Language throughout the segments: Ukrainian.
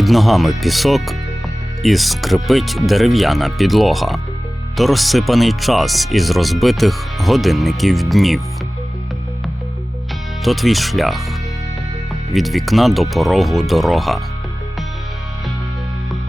Під ногами пісок і скрипить дерев'яна підлога, то розсипаний час із розбитих годинників днів. То твій шлях від вікна до порогу дорога.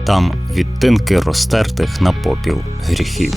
Там відтинки розтертих на попіл гріхів.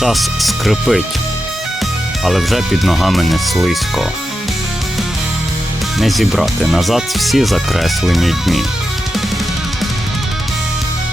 Час скрипить, але вже під ногами не слизько. Не зібрати назад всі закреслені дні.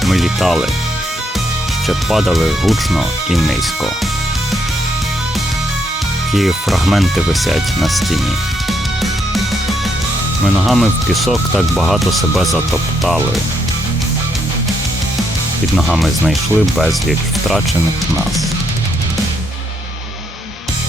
Ми літали, ще падали гучно і низько. Ті фрагменти висять на стіні. Ми ногами в пісок так багато себе затоптали. Під ногами знайшли безліч втрачених нас.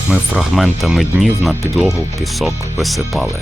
Ми фрагментами днів на підлогу пісок висипали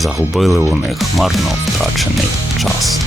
загубили у них марно втрачений час.